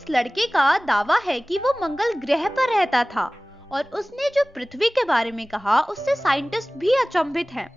इस लड़के का दावा है कि वो मंगल ग्रह पर रहता था और उसने जो पृथ्वी के बारे में कहा, उससे साइंटिस्ट भी अचंभित हैं।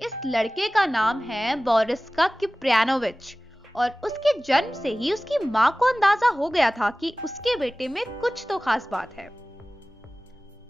इस लड़के का नाम है बोरिस्का किप्रियानोविच और उसके जन्म से ही उसकी माँ को अंदाज़ा हो गया था कि उसके बेटे में कुछ तो खास बात है।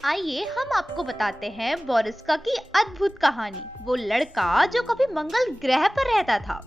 आइए हम आपको बताते हैं बोरिस्का की अद्भुत कहानी। वो लड़का जो कभी मंगल ग्रह पर रहता था।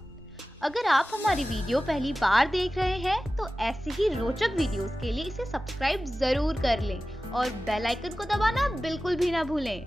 अगर आप हमारी वीडियो पहली बार देख रहे हैं तो ऐसे ही रोचक वीडियोस के लिए इसे सब्सक्राइब ज़रूर कर लें और बेल आइकन को दबाना बिल्कुल भी ना भूलें।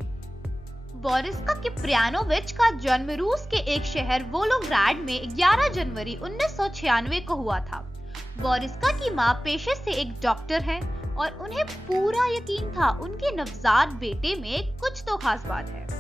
बोरिस्का किप्रियानोविच का जन्म रूस के एक शहर वोलोग्राड में 11 जनवरी उन्नीस सौ छियानवे को हुआ था। बोरिस्का की माँ पेशे से एक डॉक्टर है और उन्हें पूरा यकीन था उनके नवजात बेटे में कुछ तो खास बात है।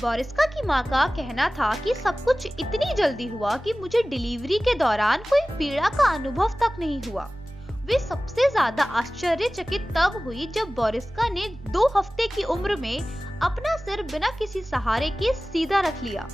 बोरिस्का की माँ का कहना था कि सब कुछ इतनी जल्दी हुआ कि मुझे डिलीवरी के दौरान कोई पीड़ा का अनुभव तक नहीं हुआ वे सबसे ज़्यादा आश्चर्यचकित तब हुई जब बोरिस्का ने दो हफ़्ते की उम्र में अपना सिर बिना किसी सहारे के सीधा रख लिया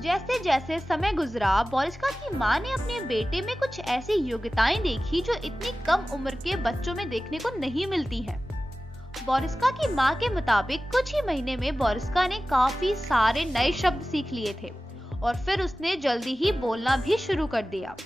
जैसे जैसे समय गुजरा, बोरिस्का की माँ ने अपने बेटे में कुछ ऐसी योग्यताएँ देखी जो इतनी कम उम्र के बच्चों में देखने को नहीं मिलती हैं। बोरिस्का की माँ के मुताबिक कुछ ही महीने में बोरिस्का ने काफ़ी सारे नए शब्द सीख लिए थे और फिर उसने जल्दी ही बोलना भी शुरू कर दिया।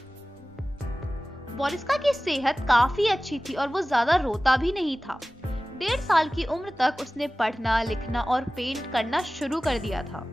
बोरिस्का की सेहत काफ़ी अच्छी थी और वो ज़्यादा रोता भी नहीं था। डेढ़ साल की उम्र तक उसने पढ़ना, लिखना और पेंट करना शुरू कर दिया था।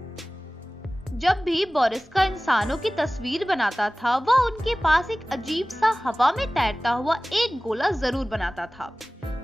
जब भी बोरिस्का इंसानों की तस्वीर बनाता था, वह उनके पास एक अजीब सा हवा में तैरता हुआ एक गोला ज़रूर बनाता था।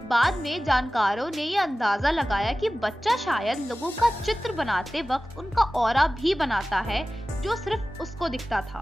बाद में जानकारों ने यह अंदाज़ा लगाया कि बच्चा शायद लोगों का चित्र बनाते वक्त उनका और भी बनाता है, जो सिर्फ़ उसको दिखता था।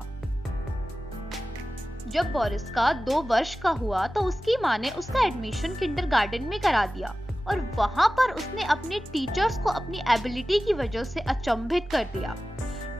जब बोरिस का दो वर्ष का हुआ तो उसकी माँ ने उसका एडमिशन किंडरगार्टन में करा दिया और वहाँ पर उसने अपने टीचर्स को अपनी एबिलिटी की वजह से अचंभित कर दिया।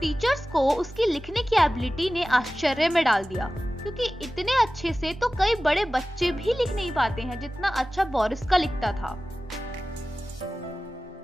टीचर्स को उसकी लिखने की एबिलिटी ने आश्चर्य में डाल दिया। क्योंकि इतने अच्छे से तो कई बड़े बच्चे भी लिख नहीं पाते हैं जितना अच्छा बोरिस्का लिखता था।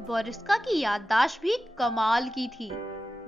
बोरिस्का की याददाश्त भी कमाल की थी।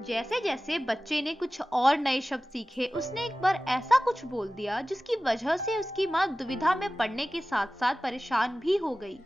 जैसे जैसे बच्चे ने कुछ और नए शब्द सीखे, उसने एक बार ऐसा कुछ बोल दिया जिसकी वजह से उसकी माँ दुविधा में पड़ने के साथ साथ परेशान भी हो गई।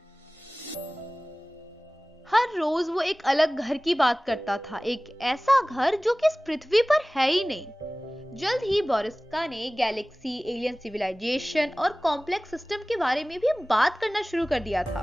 हर रोज वो एक अलग घर की बात करता था, एक ऐसा घर जो कि इस पृथ्वी पर है ही नहीं। जल्द ही बोरिस्का ने गैलेक्सी, एलियन सिविलाइजेशन और कॉम्प्लेक्स सिस्टम के बारे में भी बात करना शुरू कर दिया था।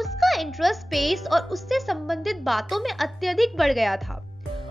उसका इंटरेस्ट स्पेस और उससे संबंधित बातों में अत्यधिक बढ़ गया था।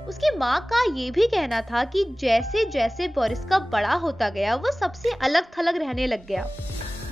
उसकी माँ का ये भी कहना था कि जैसे जैसे बोरिस्का बड़ा होता गया, वो सबसे अलग थलग रहने लग गया।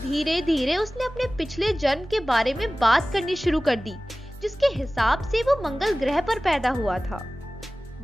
धीरे धीरे उसने अपने पिछले जन्म के बारे में बात करनी शुरू कर दी, जिसके हिसाब से वो मंगल ग्रह पर पैदा हुआ था।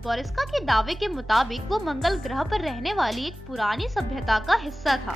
बोरिस्का के दावे के मुताबिक वो मंगल ग्रह पर रहने वाली एक पुरानी सभ्यता का हिस्सा था।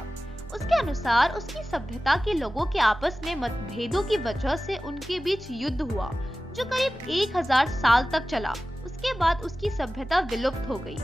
उसके अनुसार उसकी सभ्यता के लोगों के आपस में मतभेदों की वजह से उनके बीच युद्ध हुआ, जो करीब एक हज़ार साल तक चला। उसके बाद उसकी सभ्यता विलुप्त हो गई।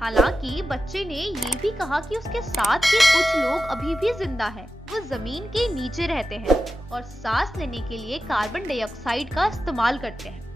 हालाँकि बच्चे ने ये भी कहा कि उसके साथ के कुछ लोग अभी भी ज़िंदा हैं। वो ज़मीन के नीचे रहते हैं और सांस लेने के लिए कार्बन डाइऑक्साइड का इस्तेमाल करते हैं।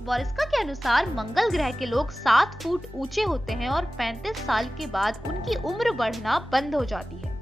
वॉरिस्का के अनुसार मंगल ग्रह के लोग सात फुट ऊँचे होते हैं और 35 साल के बाद उनकी उम्र बढ़ना बंद हो जाती है।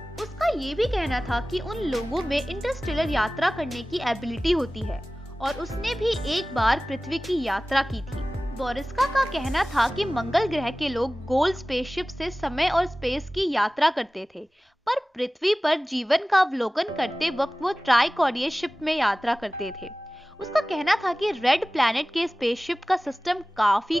उसका ये भी कहना था कि उन लोगों में इंटरस्टेलर यात्रा करने की एबिलिटी होती है और उसने भी एक बार पृथ्वी की यात्रा की थी। बोरिस्का का कहना था कि मंगल ग्रह के लोग गोल स्पेसशिप से समय और स्पेस की यात्रा करते थे, पर पृथ्वी पर जीवन का अवलोकन करते वक्त वो ट्राइकॉर्डियस शिप में यात्रा करते थे। उसका कहना था कि रेड प्लैनेट के स्पेसशिप का सिस्टम काफ़ी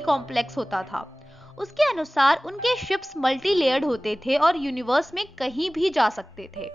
कॉम्प्लेक्स होता था। उसके अनुसार उनके शिप्स मल्टी लेयर्ड होते थे और यूनिवर्स में कहीं भी जा सकते थे।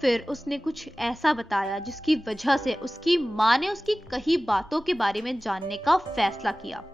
फिर उसने कुछ ऐसा बताया जिसकी वजह से उसकी माँ ने उसकी कही बातों के बारे में जानने का फैसला किया।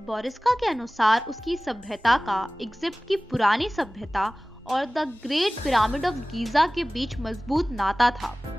बोरिस्का के अनुसार उसकी सभ्यता का इजिप्ट की पुरानी सभ्यता और the great pyramid of Giza के बीच मज़बूत नाता था।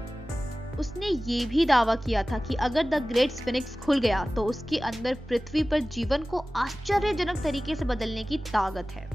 उसने ये भी दावा किया था कि अगर द ग्रेट स्पिनिक्स खुल गया तो उसके अंदर पृथ्वी पर जीवन को आश्चर्यजनक तरीके से बदलने की ताकत है।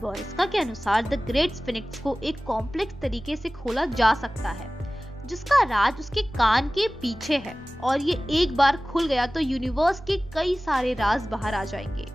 बॉरिस्का के अनुसार द ग्रेट स्पिनिक्स को एक कॉम्प्लेक्स तरीके से खोला जा सकता है, जिसका राज उसके कान के पीछे है, और ये एक बार खुल गया तो यूनिवर्स के कई सारे राज बाहर आ जाएँगे।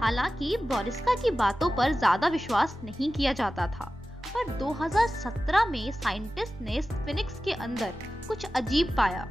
हालाँकि, बोरिस्का की बातों पर ज़्यादा विश्वास नहीं किया जाता था। पर 2017 में साइंटिस्ट ने फिनिक्स के अंदर कुछ अजीब पाया।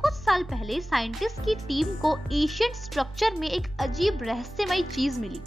कुछ साल पहले साइंटिस्ट की टीम को एशियन स्ट्रक्चर में एक अजीब रहस्यमयी चीज़ मिली।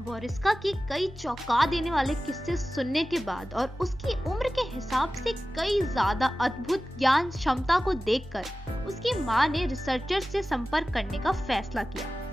बोरिस्का की कई चौंका देने वाले किस्से सुनने के बाद और उसकी उम्र के हिसाब से कई ज़्यादा अद्भुत ज्ञान क्षमता को देखकर उसकी माँ ने रिसर्चर से संपर्क करने का फैसला किया।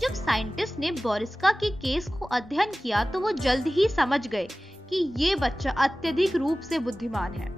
जब साइंटिस्ट ने बोरिस्का के केस को अध्ययन किया तो वो जल्द ही समझ गए कि ये बच्चा अत्यधिक रूप से बुद्धिमान है।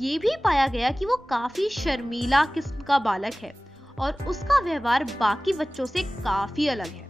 ये भी पाया गया कि वो काफ़ी शर्मीला किस्म का बालक है और उसका व्यवहार बाकी बच्चों से काफ़ी अलग है।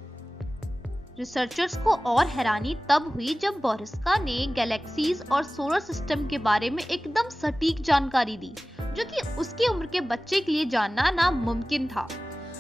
रिसर्चर्स को और हैरानी तब हुई जब बोरिस्का ने गैलेक्सीज और सोलर सिस्टम के बारे में एकदम सटीक जानकारी दी, जो कि उसकी उम्र के बच्चे के लिए जानना नामुमकिन था।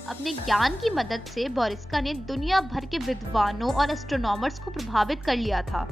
अपने ज्ञान की मदद से बोरिस्का ने दुनिया भर के विद्वानों और एस्ट्रोनॉमर्स को प्रभावित कर लिया था।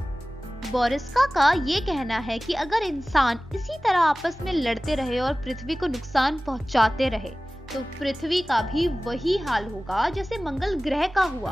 बोरिस्का का ये कहना है कि अगर इंसान इसी तरह आपस में लड़ते रहे और पृथ्वी को नुकसान पहुंचाते रहे तो पृथ्वी का भी वही हाल होगा जैसे मंगल ग्रह का हुआ।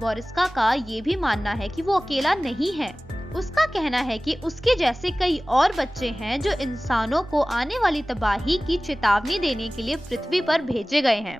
बोरिस्का का ये भी मानना है कि वो अकेला नहीं है। उसका कहना है कि उसके जैसे कई और बच्चे हैं जो इंसानों को आने वाली तबाही की चेतावनी देने के लिए पृथ्वी पर भेजे गए हैं।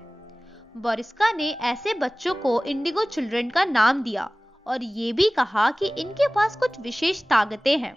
बोरिस्का ने ऐसे बच्चों को इंडिगो चिल्ड्रन का नाम दिया और ये भी कहा कि इनके पास कुछ विशेष ताकतें हैं।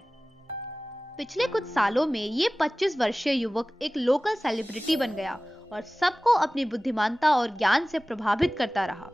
पिछले कुछ सालों में ये 25 वर्षीय युवक एक लोकल सेलिब्रिटी बन गया और सबको अपनी बुद्धिमानता और ज्ञान से प्रभावित करता रहा।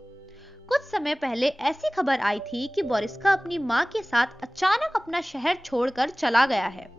कुछ समय पहले ऐसी खबर आई थी कि बोरिस्का अपनी माँ के साथ अचानक अपना शहर छोड़कर चला गया है।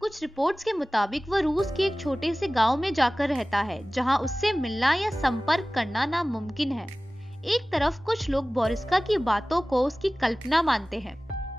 कुछ रिपोर्ट्स के मुताबिक वह रूस के एक छोटे से गाँव में जाकर रहता है, जहाँ उससे मिलना या संपर्क करना नामुमकिन है। एक तरफ़ कुछ लोग बोरिस्का की बातों को उसकी कल्पना मानते हैं,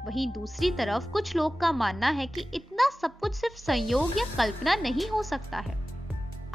वहीं दूसरी तरफ़ कुछ लोग का मानना है कि इतना सब कुछ सिर्फ़ संयोग या कल्पना नहीं हो सकता है।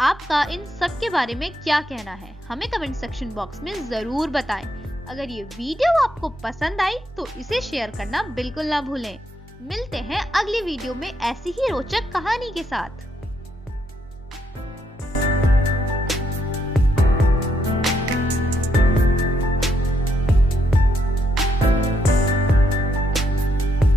आपका इन सब के बारे में क्या कहना है? हमें कमेंट सेक्शन बॉक्स में ज़रूर बताएँ। अगर ये वीडियो आपको पसंद आई तो इसे शेयर करना बिल्कुल ना भूलें। मिलते हैं अगली वीडियो में ऐसी ही रोचक कहानी के साथ।